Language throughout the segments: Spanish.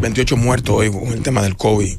28 muertos hoy con el tema del COVID.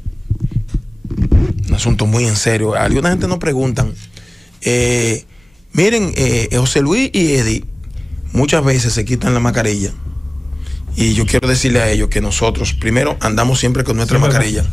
Un asunto muy en serio. Alguna gente nos preguntan. eh, miren, eh, José Luis y Eddie muchas veces se quitan la mascarilla. Y yo quiero decirle a ellos que nosotros, primero, andamos siempre con nuestra mascarilla.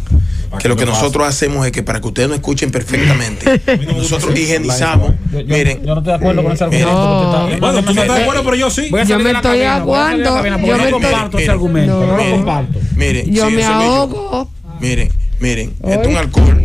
Que lo que nosotros hacemos es que para que ustedes nos escuchen perfectamente, nosotros higienizamos. Miren, Yo no estoy de acuerdo con ese miren, argumento. Bueno, tú no estás de acuerdo, pero yo sí. Voy a Yo salir me de la estoy cabina, voy a salir de la aguando, cabina, porque yo no comparto ese argumento. No lo miren, comparto. Miren, Yo me ahogo. Miren, miren, esto es un alcohol.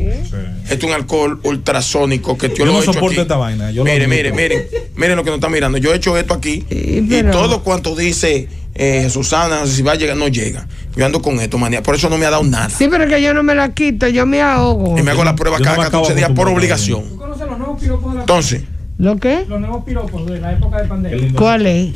Esto es un alcohol ultrasónico que yo, Yo lo no he hecho soporto aquí. esta vaina, yo miren, miren, miren, miren lo que nos están mirando. Yo he hecho esto aquí y pero- todo cuanto dice eh, Susana, si va a llegar, no llega. Yo ando con esto, manía. Por eso no me ha dado nada. Sí, pero que yo no me la quito, yo me ahogo. Y me hago la prueba Yo cada me acabo 14 días por obligación. ¿Conoces los nuevos piropos de la Entonces, ¿Lo qué? Los nuevos piropos de la época de pandemia. ¿Cuál es?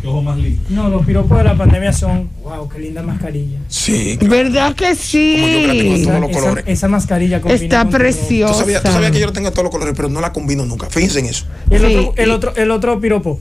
Qué ojo más. No, los piropos de la pandemia son, wow, qué linda mascarilla. sí. ¿Verdad que Como yo que la tengo en sí? todos los esa, colores. esa mascarilla combina Está con tu ropa. Tú preciosa. sabías, tú sabías que yo lo tengo en todos los colores, pero no la combino nunca. Fíjense en eso. El, Sí, otro, el, otro, el otro piropo.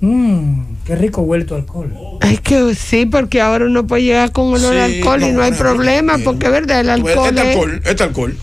Mmm, qué rico huele tu alcohol. Es que sí, porque ahora uno puede llegar con olor Sí, a alcohol y no, no hay no, problema, no. porque es verdad, el alcohol Este es alcohol, este alcohol.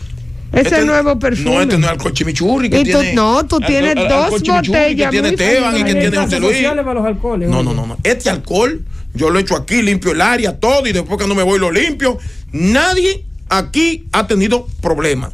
ese Este- nuevo perfume. No, este no es alcohol chimichurri que Y tú- tiene. no, tú tienes dos botellas Que tiene muy Esteban y que tiene José Luis. sociales para los alcoholes. No, no, no, no. Este alcohol, yo lo echo aquí, limpio el área, todo, y después cuando me voy lo limpio. Nadie aquí ha tenido problema.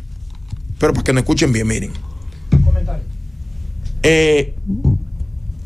Pero para que nos escuchen bien, miren. Comentario. Eh,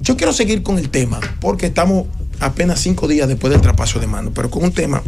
yo quiero seguir con el tema, porque estamos apenas cinco días después del traspaso de mano, pero con un tema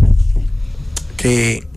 que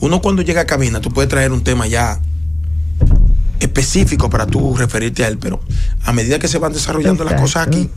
uno cuando llega a cabina, tú puedes traer un tema ya específico para tú referirte a él, pero a medida que se van desarrollando las cosas aquí,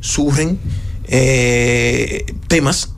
surgen eh, temas,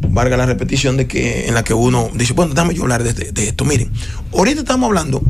valga la repetición de que en la que uno dice, bueno, déjame yo hablar de, de- de esto. Miren, ahorita estamos hablando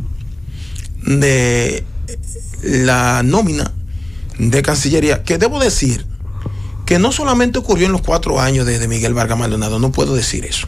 de la nómina de Cancillería, que debo decir que no solamente ocurrió en los cuatro años de, de Miguel Vargas Maldonado, no puedo decir eso.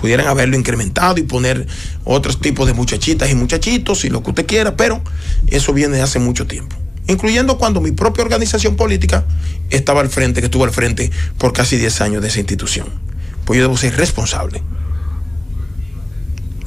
Pudieran haberlo incrementado y poner otros tipos de muchachitas y muchachitos y lo que usted quiera, pero eso viene de hace mucho tiempo. Incluyendo cuando mi propia organización política estaba al frente, que estuvo al frente por casi 10 años de esa institución. Pues yo debo ser responsable.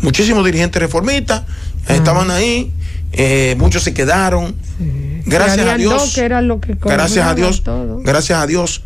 Muchísimos dirigentes reformistas estaban ahí, eh, muchos se quedaron. Gracias a Dios. dos que eran lo que Gracias a Dios, todo. gracias a Dios,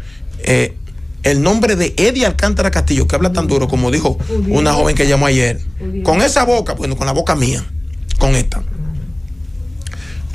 el nombre de Eddie Alcántara Castillo, que habla tan duro, como dijo una joven que llamó ayer, con esa boca, bueno, con la boca mía, con esta,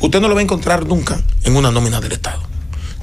usted no lo va a encontrar nunca en una nómina del Estado.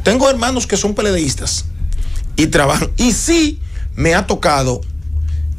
Tengo hermanos que son peledeístas y trabajan, y sí me ha tocado,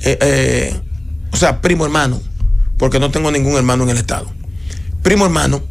eh, eh, o sea, primo hermano, porque no tengo ningún hermano en el Estado, primo hermano,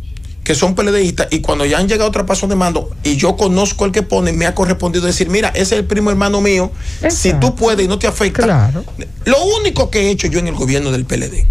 que son peledeístas y cuando ya han llegado a traspaso de mando y yo conozco el que pone, me ha correspondido decir, mira, ese es el primo hermano mío, si tú puedes y no te afecta. Claro. Lo único que he hecho yo en el gobierno del PLD,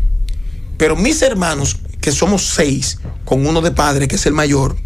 pero mis hermanos, que somos seis, con uno de padre, que es el mayor,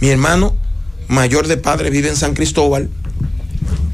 mi hermano mayor de padre vive en San Cristóbal,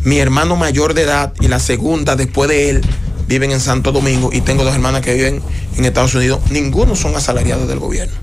mi hermano mayor de edad y la segunda después de él viven en Santo Domingo y tengo dos hermanas que viven en Estados Unidos, ninguno son asalariados del gobierno.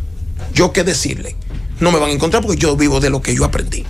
Yo qué decirle, no me van a encontrar porque yo vivo de lo que yo aprendí.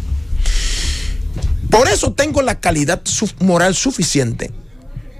Por eso tengo la calidad moral suficiente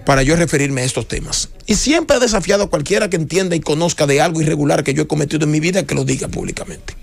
para yo referirme a estos temas. Y siempre he desafiado a cualquiera que entienda y conozca de algo irregular que yo he cometido en mi vida que lo diga públicamente.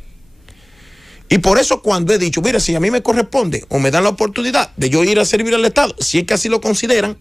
Y por eso cuando he dicho, mira, si a mí me corresponde o me dan la oportunidad de yo ir a servir al Estado, si es que así lo consideran,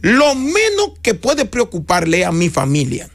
lo menos que puede preocuparle a mi familia,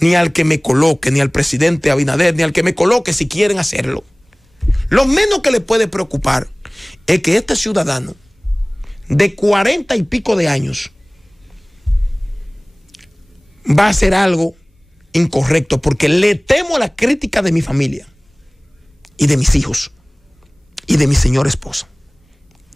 ni al que me coloque, ni al presidente Abinader, ni al que me coloque si quieren hacerlo. Lo menos que le puede preocupar es que este ciudadano de cuarenta y pico de años va a hacer algo incorrecto porque le temo la crítica de mi familia y de mis hijos y de mi señora esposa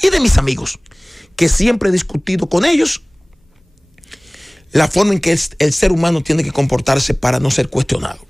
y de mis amigos que siempre he discutido con ellos la forma en que el ser humano tiene que comportarse para no ser cuestionado.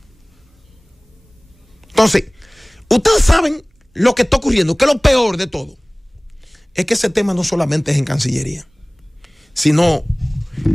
Entonces, ustedes saben lo que está ocurriendo, que lo peor de todo es que ese tema no solamente es en Cancillería, sino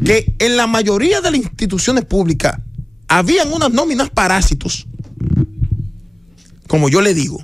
que en la mayoría de las instituciones públicas habían unas nóminas parásitos, como yo le digo,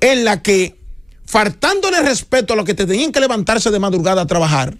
en la que, faltándole respeto a los que te tenían que levantarse de madrugada a trabajar,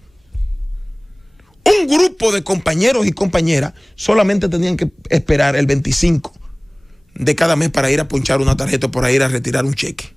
un grupo de compañeros y compañeras solamente tenían que esperar el 25 de cada mes para ir a punchar una tarjeta o para ir a retirar un cheque.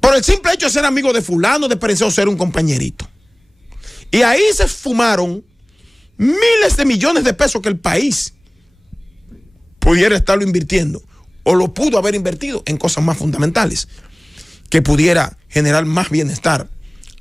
Por el simple hecho de ser amigo de fulano, de parecer ser un compañerito. Y ahí se fumaron miles de millones de pesos que el país pudiera estarlo invirtiendo o lo pudo haber invertido en cosas más fundamentales que pudiera generar más bienestar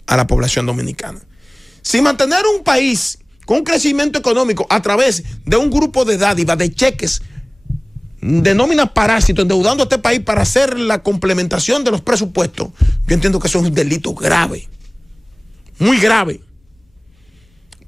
a la población dominicana. Si mantener un país con un crecimiento económico a través de un grupo de dádivas, de cheques, de nóminas parásitos, endeudando a este país para hacer la complementación de los presupuestos, yo entiendo que eso es un delito grave, muy grave.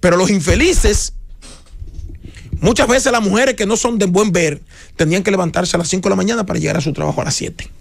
Pero los infelices, muchas veces las mujeres que no son de buen ver, tenían que levantarse a las 5 de la mañana para llegar a su trabajo a las 7.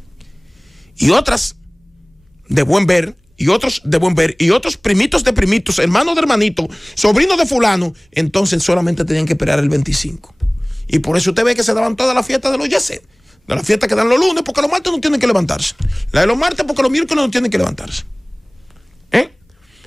Y otras de buen ver, y otros de buen ver, y otros primitos de primitos, hermanos de hermanitos, sobrinos de fulano, entonces solamente tenían que esperar el 25. Y por eso usted ve que se daban todas las fiestas de los yeses, de las fiestas que dan los lunes, porque los martes no tienen que levantarse. La de los martes porque los miércoles no tienen que levantarse. ¿Eh?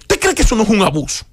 ¿Usted cree que eso no es un abuso?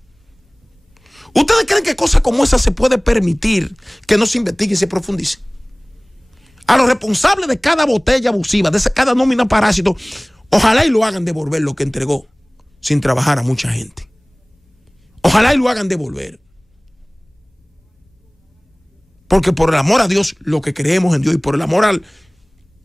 ¿Ustedes creen que cosas como esa se puede permitir que no se investigue y se profundice? A los responsables de cada botella abusiva, de cada nómina parásito, ojalá y lo hagan devolver lo que entregó sin trabajar a mucha gente. Ojalá y lo hagan devolver. Porque por el amor a Dios, lo que creemos en Dios y por el amor al,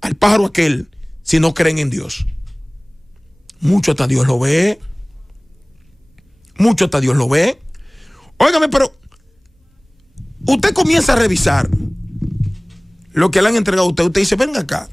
al pájaro aquel, si no creen en Dios, mucho hasta Dios lo ve. Mucho hasta Dios lo ve. Óigame, pero usted comienza a revisar lo que le han entregado a usted. Usted dice, venga acá,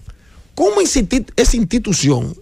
¿cómo esa institución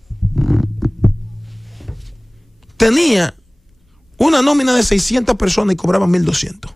tenía una nómina de 600 personas y cobraba 1.200?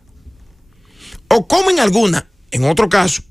O como en alguna, en otro caso,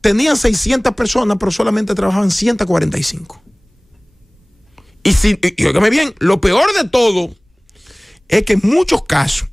tenían 600 personas, pero solamente trabajaban 145. Y, si, y, y óigame bien, lo peor de todo es que en muchos casos,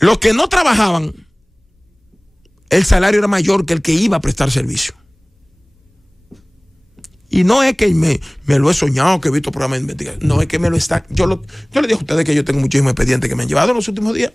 los que no trabajaban, el salario era mayor que el que iba a prestar servicio. Y no es que me, me lo he soñado, que he visto programas de investigación. No es que me lo está. Yo, lo, yo le dije a ustedes que yo tengo muchísimos expedientes que me han llevado en los últimos días.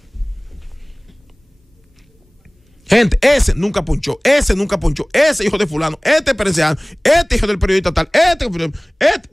Gente, ese nunca ponchó, ese nunca ponchó, ese hijo de fulano, este perenciano, este hijo del periodista tal, este, este,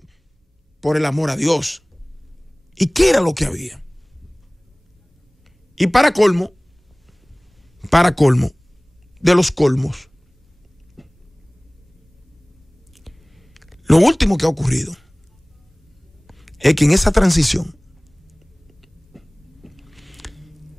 por el amor a Dios. ¿Y qué era lo que había? Y para colmo, para colmo, de los colmos, lo último que ha ocurrido es que en esa transición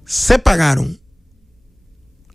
se pagaron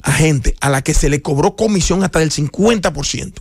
a gente a la que se le cobró comisión hasta del 50%.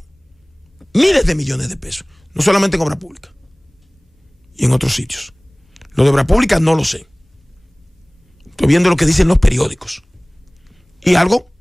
Miles de millones de pesos. No solamente en obra pública. Y en otros sitios. Lo de obra pública no lo sé. Estoy viendo lo que dicen los periódicos. Y algo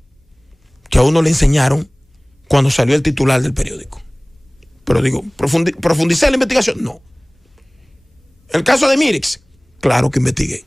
que a uno le enseñaron cuando salió el titular del periódico. Pero digo, profundi ¿profundicé la investigación? No. El caso de Mirix, claro que investigué.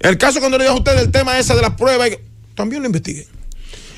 El caso cuando le dije a usted el tema ese de las pruebas, también lo investigué.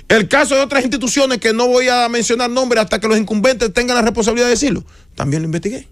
El caso de otras instituciones que no voy a mencionar nombres hasta que los incumbentes tengan la responsabilidad de decirlo, también lo investigué.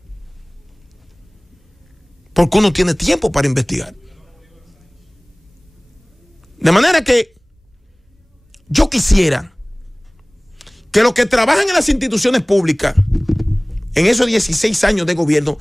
Porque uno tiene tiempo para investigar. De manera que yo quisiera que los que trabajan en las instituciones públicas, en esos 16 años de gobierno,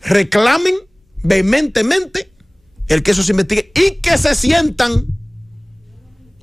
reclamen vehementemente el que eso se investigue y que se sientan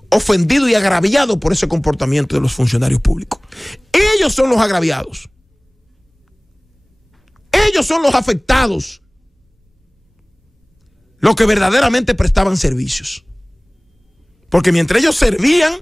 ofendidos y agraviados por ese comportamiento de los funcionarios públicos. Ellos son los agraviados. Ellos son los afectados. Los que verdaderamente prestaban servicios. Porque mientras ellos servían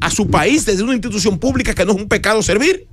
a su país desde una institución pública que no es un pecado servir,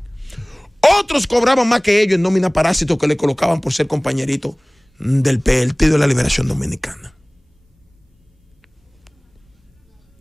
otros cobraban más que ellos en nómina parásito que le colocaban por ser compañerito del PLT de la Liberación Dominicana.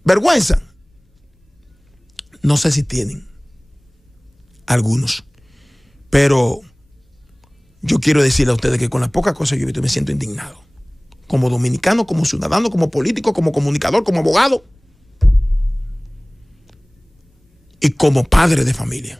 Vergüenza. No sé si tienen algunos, pero yo quiero decirle a ustedes que con las pocas cosas que yo he visto me siento indignado. Como dominicano, como ciudadano, como político, como comunicador, como abogado y como padre de familia.